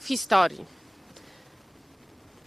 w historii.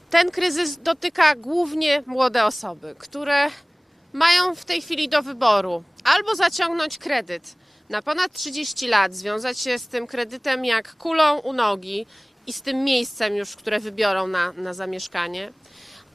Ten kryzys dotyka głównie młode osoby, które mają w tej chwili do wyboru albo zaciągnąć kredyt na ponad 30 lat, związać się z tym kredytem jak kulą u nogi i z tym miejscem już, które wybiorą na, na zamieszkanie,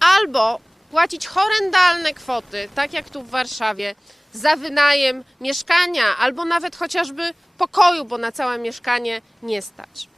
albo płacić horrendalne kwoty, tak jak tu w Warszawie, za wynajem mieszkania albo nawet chociażby pokoju, bo na całe mieszkanie nie stać.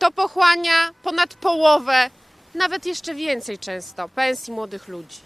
To pochłania ponad połowę, nawet jeszcze więcej często, pensji młodych ludzi.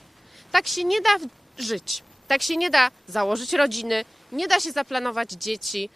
Tak się nie da żyć. Tak się nie da założyć rodziny, nie da się zaplanować dzieci,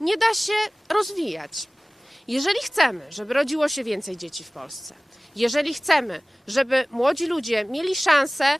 nie da się rozwijać. Jeżeli chcemy, żeby rodziło się więcej dzieci w Polsce, jeżeli chcemy, żeby młodzi ludzie mieli szansę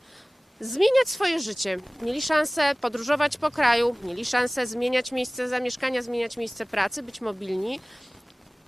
zmieniać swoje życie, mieli szansę podróżować po kraju, mieli szansę zmieniać miejsce zamieszkania, zmieniać miejsce pracy, być mobilni,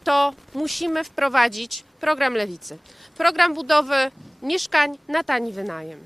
to musimy wprowadzić program Lewicy. Program budowy mieszkań na tani wynajem.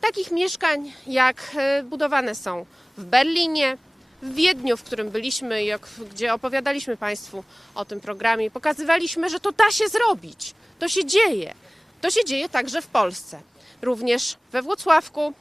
Takich mieszkań, jak e, budowane są w Berlinie, w Wiedniu, w którym byliśmy, i gdzie opowiadaliśmy Państwu o tym programie, pokazywaliśmy, że to da się zrobić. To się dzieje. To się dzieje także w Polsce. Również we Włocławku,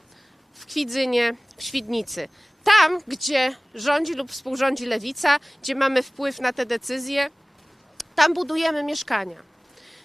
w Kwidzynie, w Świdnicy. Tam, gdzie rządzi lub współrządzi lewica, gdzie mamy wpływ na te decyzje, tam budujemy mieszkania.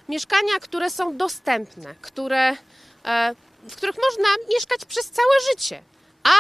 Mieszkania, które są dostępne, które, e, w których można mieszkać przez całe życie.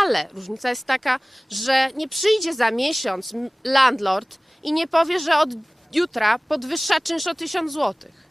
Ale różnica jest taka, że nie przyjdzie za miesiąc landlord i nie powie, że od jutra podwyższa czynsz o 1000 złotych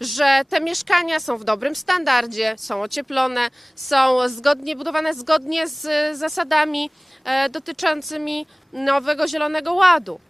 że te mieszkania są w dobrym standardzie, są ocieplone, są zgodnie budowane zgodnie z zasadami e, dotyczącymi nowego Zielonego Ładu.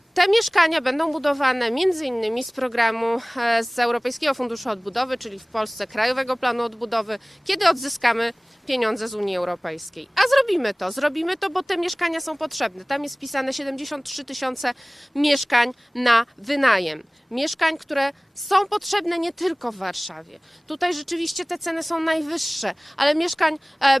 Te mieszkania będą budowane między innymi z programu e, z Europejskiego Funduszu Odbudowy, czyli w Polsce Krajowego Planu Odbudowy, kiedy odzyskamy pieniądze z Unii Europejskiej. A zrobimy to, zrobimy to, bo te mieszkania są potrzebne. Tam jest wpisane 73 tysiące mieszkań na wynajem. Mieszkań, które są potrzebne nie tylko w Warszawie. Tutaj rzeczywiście te ceny są najwyższe, ale mieszkań e,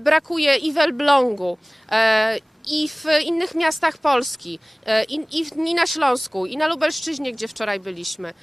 brakuje i w Elblągu, e, i w innych miastach Polski, e, i, i, na Śląsku, i na Lubelszczyźnie, gdzie wczoraj byliśmy.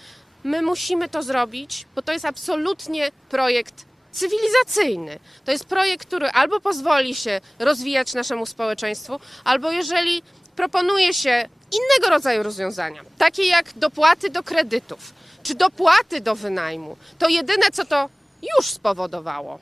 My musimy to zrobić, bo to jest absolutnie projekt cywilizacyjny. To jest projekt, który albo pozwoli się rozwijać naszemu społeczeństwu, albo jeżeli proponuje się innego rodzaju rozwiązania, takie jak dopłaty do kredytów, czy dopłaty do wynajmu, to jedyne, co to już spowodowało,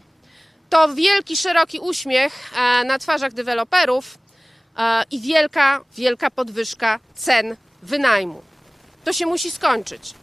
to wielki, szeroki uśmiech e, na twarzach deweloperów i wielka, wielka podwyżka cen wynajmu. To się musi skończyć.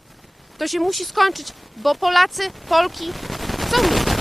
To się musi skończyć, bo Polacy, Polki chcą mieszkać.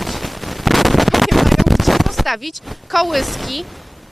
Nie mają gdzie postawić kołyski,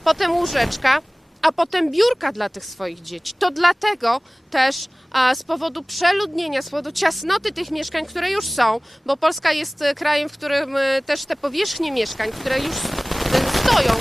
potem łóżeczka, a potem biurka dla tych swoich dzieci. To dlatego też a, z powodu przeludnienia, z powodu ciasnoty tych mieszkań, które już są, bo Polska jest e, krajem, w którym e, też te powierzchnie mieszkań, które już e, stoją,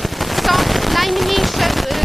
są najmniejsze e,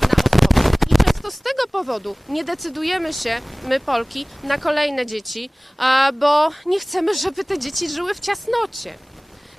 na osobę. I często z tego powodu nie decydujemy się, my Polki, na kolejne dzieci, bo nie chcemy, żeby te dzieci żyły w ciasnocie.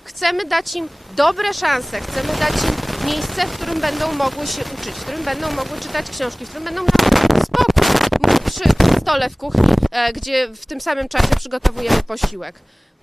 Chcemy dać im dobre szanse, chcemy dać im miejsce, w którym będą mogły się uczyć, w którym będą mogły czytać książki, w którym będą miały spokój przy stole w kuchni, e, gdzie w tym samym czasie przygotowujemy posiłek.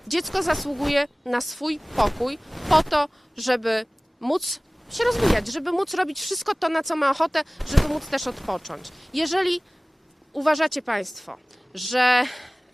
Dziecko zasługuje na swój pokój po to, żeby móc się rozwijać, żeby móc robić wszystko to, na co ma ochotę, żeby móc też odpocząć. Jeżeli uważacie Państwo, że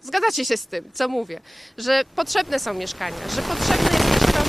zgadzacie się z tym, co mówię, że potrzebne są mieszkania, że potrzebne jest też to,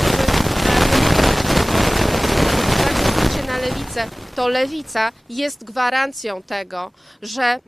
żeby na lewicę, to lewica jest gwarancją tego, że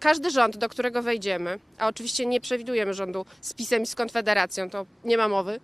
każdy rząd, do którego wejdziemy, a oczywiście nie przewidujemy rządu z PiSem i z Konfederacją, to nie ma mowy,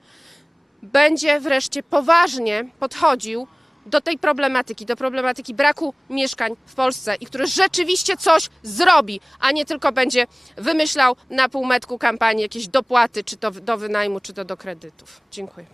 będzie wreszcie poważnie podchodził do tej problematyki, do problematyki braku mieszkań w Polsce i który rzeczywiście coś zrobi, a nie tylko będzie wymyślał na półmetku kampanii jakieś dopłaty, czy to do wynajmu, czy to do kredytów. Dziękuję.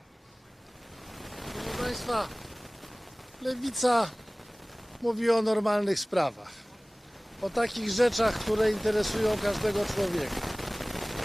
Proszę Państwa, lewica mówi o normalnych sprawach. O takich rzeczach, które interesują każdego człowieka.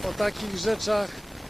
O takich rzeczach,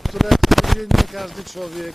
które codziennie każdy człowiek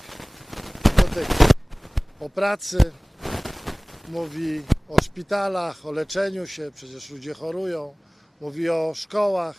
O pracy, mówi o szpitalach, o leczeniu się, przecież ludzie chorują, mówi o szkołach,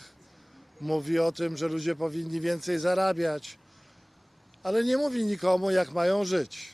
mówi o tym, że ludzie powinni więcej zarabiać, ale nie mówi nikomu, jak mają żyć.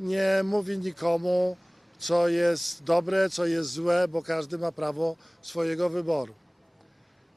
Nie mówi nikomu, co jest dobre, co jest złe, bo każdy ma prawo swojego wyboru.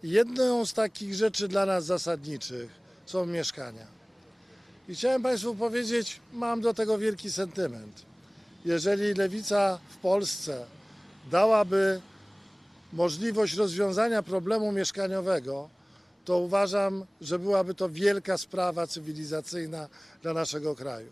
Jedną z takich rzeczy dla nas zasadniczych są mieszkania. I chciałem Państwu powiedzieć, mam do tego wielki sentyment. Jeżeli lewica w Polsce dałaby możliwość rozwiązania problemu mieszkaniowego, to uważam, że byłaby to wielka sprawa cywilizacyjna dla naszego kraju.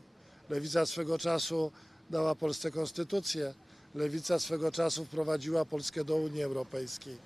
Lewica swego czasu dała Polsce konstytucję, lewica swego czasu wprowadziła Polskę do Unii Europejskiej.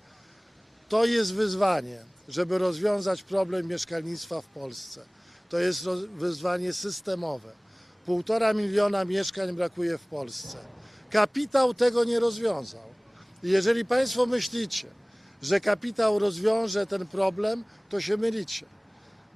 To jest wyzwanie, żeby rozwiązać problem mieszkalnictwa w Polsce. To jest wyzwanie systemowe. Półtora miliona mieszkań brakuje w Polsce. Kapitał tego nie rozwiązał. Jeżeli Państwo myślicie, że kapitał rozwiąże ten problem, to się mylicie,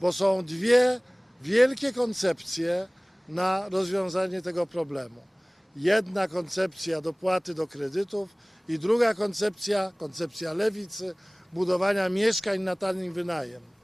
bo są dwie wielkie koncepcje na rozwiązanie tego problemu. Jedna koncepcja dopłaty do kredytów i druga koncepcja, koncepcja lewicy, budowania mieszkań na tani wynajem.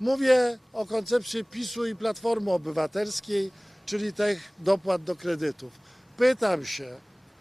Mówię o koncepcji PiSu i Platformy Obywatelskiej, czyli tych dopłat do kredytów. Pytam się,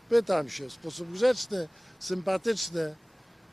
pytam się w sposób grzeczny, sympatyczny,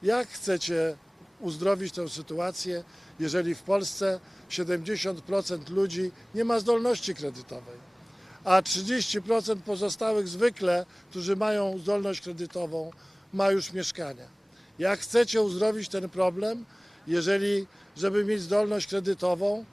jak chcecie uzdrowić tę sytuację, jeżeli w Polsce 70% ludzi nie ma zdolności kredytowej, a 30% pozostałych zwykle, którzy mają zdolność kredytową, ma już mieszkania. Jak chcecie uzdrowić ten problem, jeżeli, żeby mieć zdolność kredytową,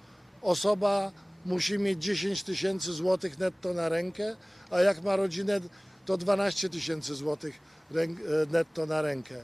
osoba musi mieć 10 tysięcy złotych netto na rękę, a jak ma rodzinę, to 12 tysięcy złotych e, netto na rękę.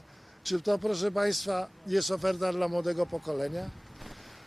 Czy to, proszę Państwa, jest oferta dla młodego pokolenia?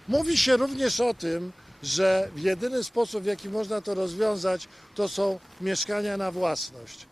Mówi się również o tym, że jedyny sposób, w jaki można to rozwiązać, to są mieszkania na własność.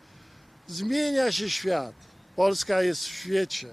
Zmienia się świat. Polska jest w świecie.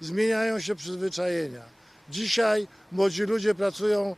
Zmieniają się przyzwyczajenia. Dzisiaj młodzi ludzie pracują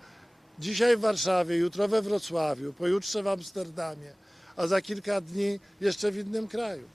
dzisiaj w Warszawie, jutro we Wrocławiu, pojutrze w Amsterdamie, a za kilka dni jeszcze w innym kraju.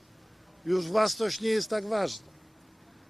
Już własność nie jest tak ważna.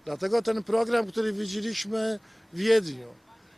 Dlatego ten program, który widzieliśmy w Wiedniu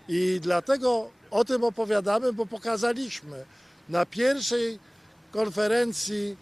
i dlatego o tym opowiadamy, bo pokazaliśmy na pierwszej konferencji,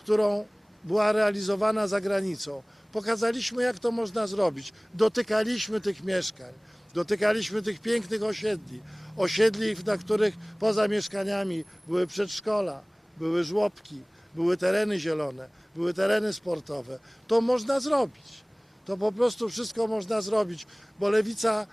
którą była realizowana za granicą. Pokazaliśmy, jak to można zrobić. Dotykaliśmy tych mieszkań, dotykaliśmy tych pięknych osiedli. Osiedli, na których poza mieszkaniami były przedszkola, były żłobki, były tereny zielone, były tereny sportowe. To można zrobić. To po prostu wszystko można zrobić, bo lewica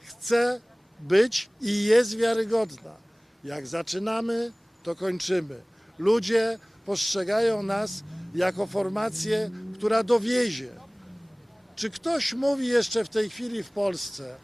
chce być i jest wiarygodna. Jak zaczynamy, to kończymy. Ludzie postrzegają nas jako formację, która dowiezie. Czy ktoś mówi jeszcze w tej chwili w Polsce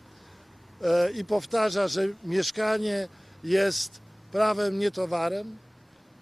i powtarza, że mieszkanie jest prawem, nie towarem?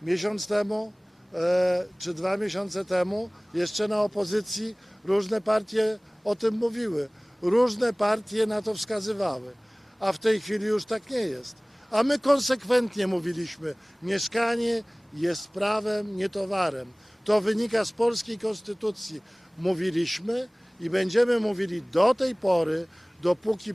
Miesiąc temu e, czy dwa miesiące temu, jeszcze na opozycji, różne partie o tym mówiły. Różne partie na to wskazywały, a w tej chwili już tak nie jest. A my konsekwentnie mówiliśmy, mieszkanie jest prawem, nie towarem. To wynika z polskiej konstytucji. Mówiliśmy i będziemy mówili do tej pory, dopóki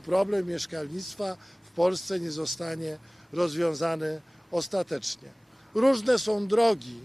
problem mieszkalnictwa w Polsce nie zostanie rozwiązany ostatecznie. Różne są drogi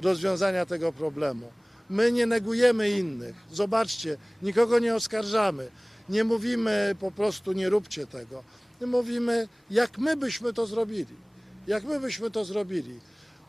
rozwiązania tego problemu. My nie negujemy innych. Zobaczcie, nikogo nie oskarżamy. Nie mówimy po prostu nie róbcie tego. My mówimy, jak my byśmy to zrobili. Jak my byśmy to zrobili.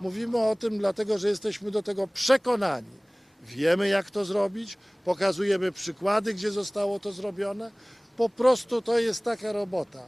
Mówimy o tym dlatego, że jesteśmy do tego przekonani. Wiemy, jak to zrobić, pokazujemy przykłady, gdzie zostało to zrobione. Po prostu to jest taka robota.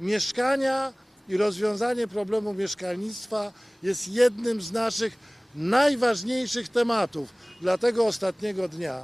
Mieszkania i rozwiązanie problemu mieszkalnictwa jest jednym z naszych najważniejszych tematów. Dlatego ostatniego dnia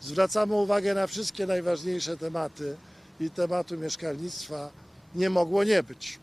zwracamy uwagę na wszystkie najważniejsze tematy i tematu mieszkalnictwa nie mogło nie być.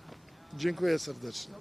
Dziękuję serdecznie.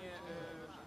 Których jawnie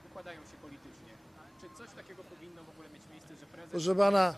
e, układają się politycznie. Czy coś takiego powinno w ogóle mieć miejsce, że prezes Proszę pana,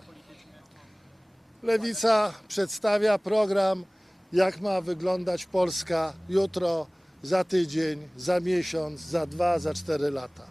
Lewica przedstawia program jak ma wyglądać Polska jutro, za tydzień, za miesiąc, za dwa, za cztery lata.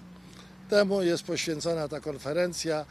Temu jest poświęcona ta konferencja.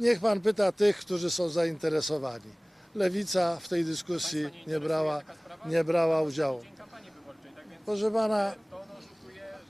Niech pan pyta tych, którzy są zainteresowani. Lewica w tej dyskusji nie brała, nie brała udziału. Tak Proszę pana,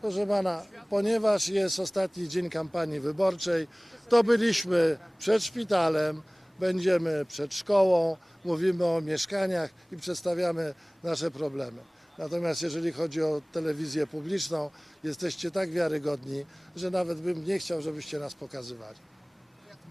Proszę pana, ponieważ jest ostatni dzień kampanii wyborczej, to byliśmy przed szpitalem, będziemy przed szkołą, mówimy o mieszkaniach i przedstawiamy nasze problemy. Natomiast jeżeli chodzi o telewizję publiczną, jesteście tak wiarygodni, że nawet bym nie chciał, żebyście nas pokazywali.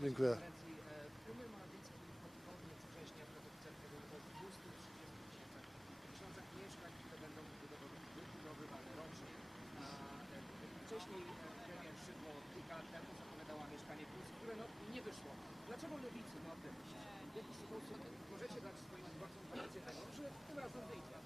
Dziękuję. Wcześniej premier Szydło kilka lat temu zapowiadała Mieszkanie Plus, które no nie wyszło. Dlaczego lewicy ma odejść? W jaki sposób możecie dać swoim wyborcom gwarancję tego, że tym razem wyjdzie?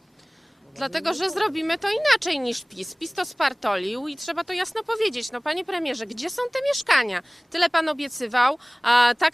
Dlatego, że zrobimy to inaczej niż PiS. PiS to spartolił i trzeba to jasno powiedzieć. No panie premierze, gdzie są te mieszkania? Tyle pan obiecywał, a tak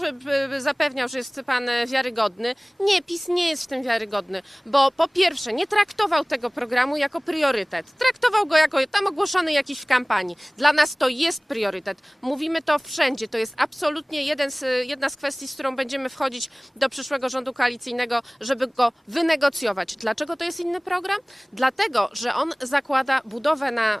zapewniał, że jest pan e, wiarygodny. Nie, PiS nie jest w tym wiarygodny, bo po pierwsze nie traktował tego programu jako priorytet. Traktował go jako tam ogłoszony jakiś w kampanii. Dla nas to jest priorytet. Mówimy to wszędzie. To jest absolutnie jeden z, jedna z kwestii, z którą będziemy wchodzić do przyszłego rządu koalicyjnego, żeby go wynegocjować. Dlaczego to jest inny program? Dlatego, że on zakłada budowę na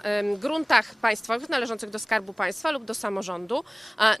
gruntach państwowych należących do Skarbu Państwa lub do samorządu.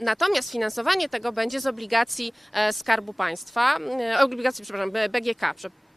Natomiast finansowanie tego będzie z obligacji e, Skarbu Państwa, e, obligacji, przepraszam, BGK,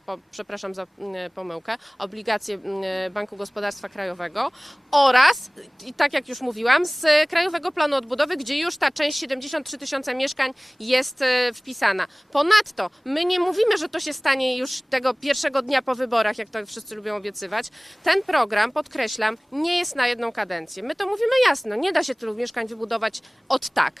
po, przepraszam za mm, pomyłkę, obligacje mm, Banku Gospodarstwa Krajowego oraz, i tak jak już mówiłam, z Krajowego Planu Odbudowy, gdzie już ta część 73 tysiące mieszkań jest e, wpisana. Ponadto my nie mówimy, że to się stanie już tego pierwszego dnia po wyborach, jak to wszyscy lubią obiecywać. Ten program, podkreślam, nie jest na jedną kadencję. My to mówimy jasno, nie da się tylu mieszkań wybudować od tak.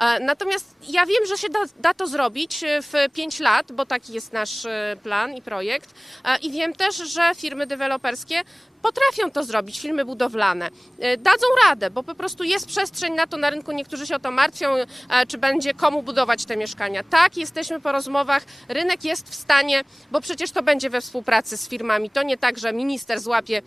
E, Natomiast ja wiem, że się da, da to zrobić e, w 5 lat, bo taki jest nasz plan i projekt. E, I wiem też, że firmy deweloperskie potrafią to zrobić, firmy budowlane. E, Dadzą radę, bo po prostu jest przestrzeń na to na rynku. Niektórzy się o to martwią, e, czy będzie komu budować te mieszkania. Tak, jesteśmy po rozmowach. Rynek jest w stanie, bo przecież to będzie we współpracy z firmami. To nie tak, że minister złapie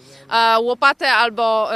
łopatę albo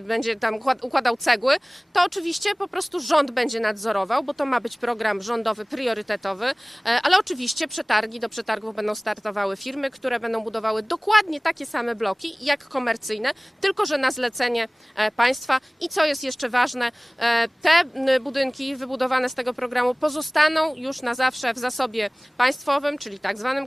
będzie tam układ- układał cegły. To oczywiście po prostu rząd będzie nadzorował, bo to ma być program rządowy priorytetowy, ale oczywiście przetargi do przetargów będą startowały firmy, które będą budowały dokładnie takie same bloki jak komercyjne, tylko że na zlecenie e, państwa. I co jest jeszcze ważne, e, te budynki wybudowane z tego programu pozostaną już na zawsze w zasobie państwowym, czyli tak zwanym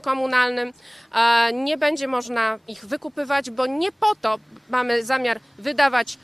komunalnym. E, Nie będzie można ich wykupywać, bo nie po to mamy zamiar wydawać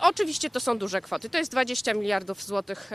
Oczywiście to są duże kwoty. To jest 20 miliardów złotych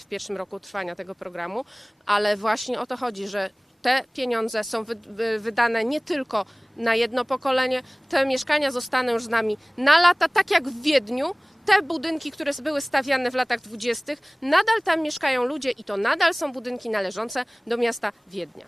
w pierwszym roku trwania tego programu, ale właśnie o to chodzi, że te pieniądze są wy- wy- wydane nie tylko na jedno pokolenie, te mieszkania zostaną już z nami na lata, tak jak w Wiedniu. Te budynki, które były stawiane w latach 20., nadal tam mieszkają ludzie i to nadal są budynki należące do miasta Wiednia.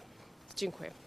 Dziękuję.